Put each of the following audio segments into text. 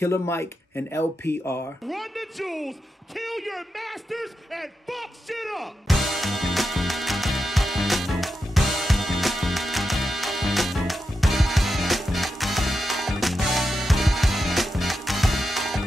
Killer Mike and El-P are. Run the jewels, kill your masters, and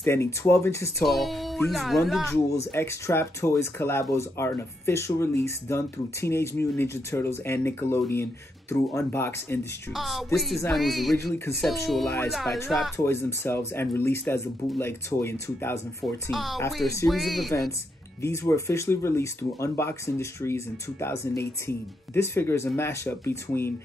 Standing 12 inches tall, these Run the Jewels X Trap Toys collabos are an official release done through Teenage Mutant Ninja Turtles and Nickelodeon through Unbox Industries. This design was originally conceptualized by Trap Toys themselves and released as a bootleg toy in 2014. After a series of events, these were officially released through Unbox Industries in 2018. This figure is a mashup between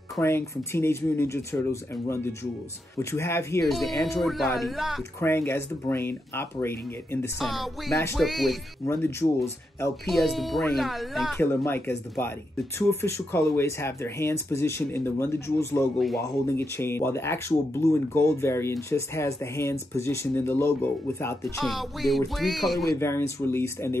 Krang from Teenage Mutant Ninja Turtles and Run the Jewels. What you have here is the android body with Krang as the brain operating it in the center, mashed up with Run the Jewels, El-P as the brain, and Killer Mike as the body. The two official colorways have their hands positioned in the Run the Jewels logo while holding a chain, while the actual blue and gold variant just has the hands positioned in the logo without the chain. There were three colorway variants released and they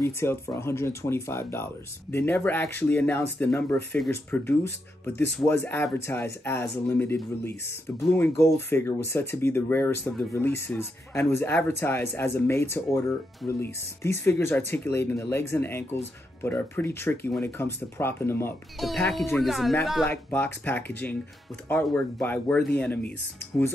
retailed for $125. They never actually announced the number of figures produced, but this was advertised as a limited release. The blue and gold figure was said to be the rarest of the releases and was advertised as a made to order release. These figures articulate in the legs and ankles but are pretty tricky when it comes to propping them up. The oh, packaging is a matte black box packaging with artwork by Worthy Enemies, who is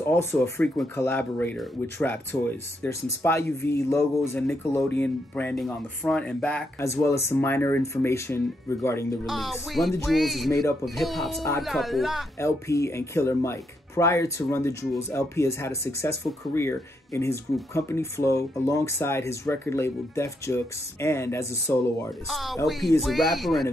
also a frequent collaborator with Trap Toys. There's some Spot UV logos and Nickelodeon branding on the front and back, as well as some minor information regarding the release. Run the Jewels is made up of hip hop's Odd Couple, El-P, and Killer Mike. Prior to Run the Jewels, El-P has had a successful career in his group Company Flow alongside his record label Def Jux and as a solo artist. El-P is a rapper and a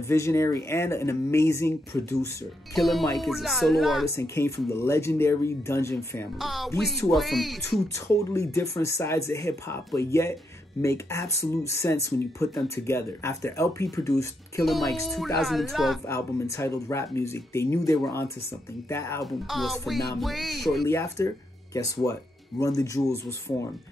visionary and an amazing producer. Killer Mike is a solo artist and came from the legendary Dungeon family. These two are from two totally different sides of hip hop, but yet make absolute sense when you put them together. After El-P produced Killer Mike's 2012 album entitled Rap Music, they knew they were onto something. That album was phenomenal. Shortly after, guess what? Run the Jewels was formed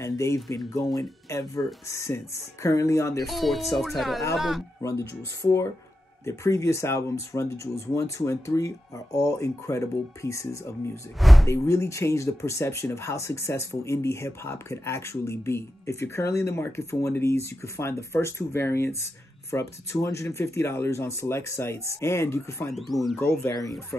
and they've been going ever since. Currently on their fourth self-titled album, Run the Jewels 4, their previous albums, Run the Jewels 1, 2, and 3, are all incredible pieces of music. They really changed the perception of how successful indie hip hop could actually be. If you're currently in the market for one of these, you can find the first two variants for up to $250 on select sites, and you can find the blue and gold variant for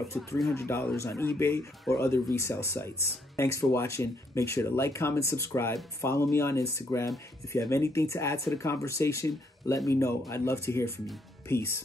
up to $300 on eBay or other resale sites. Thanks for watching. Make sure to like, comment, subscribe. Follow me on Instagram. If you have anything to add to the conversation, let me know. I'd love to hear from you. Peace.